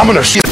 I'm gonna shoot.